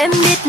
admit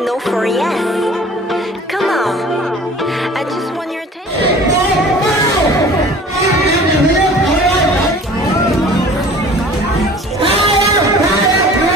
say no for yes. Come on. I just want your attention.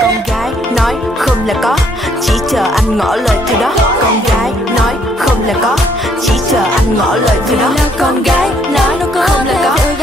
Con gái nói không là có, chỉ chờ anh ngỏ lời thôi đó. Con gái nói không là có, chỉ chờ anh ngỏ lời thôi đó. Con gái nói không là có.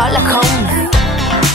đó là không.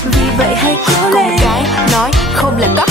Vì vậy hãy cố lên. con gái nói không là có.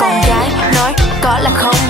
Con gái nói có là không.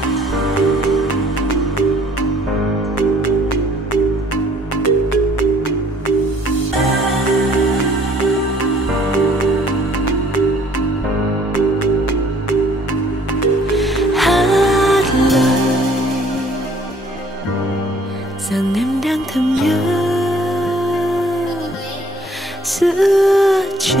giữa trời.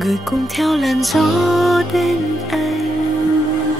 Gửi cùng theo làn gió đến anh.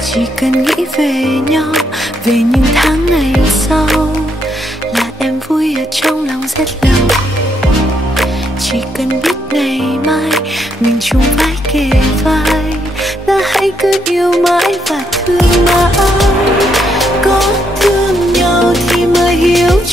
Chỉ cần nghĩ về nhau, về những tháng ngày sau, là em vui ở trong lòng rất lâu. Chỉ cần biết ngày mai, mình chung vai kề vai ta hãy cứ yêu mãi và thương mãi.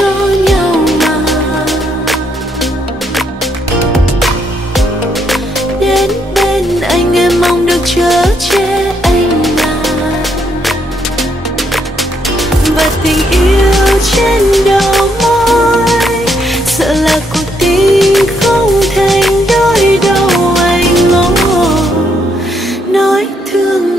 soñar.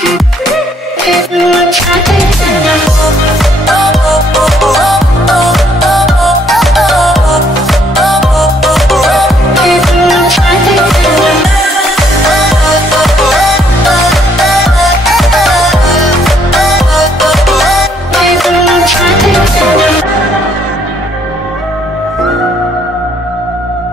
Chỉ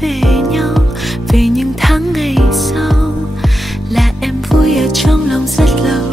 về nhau về những tháng ngày sau. Là em vui ở trong lòng rất lâu.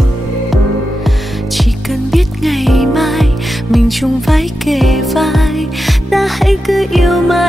Chỉ cần biết ngày mai mình chung vai kề vai. Ta hãy cứ yêu mãi.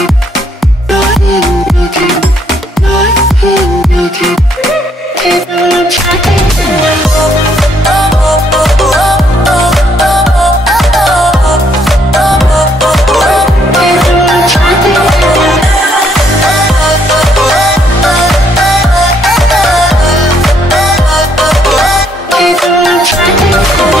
I'm oh, oh,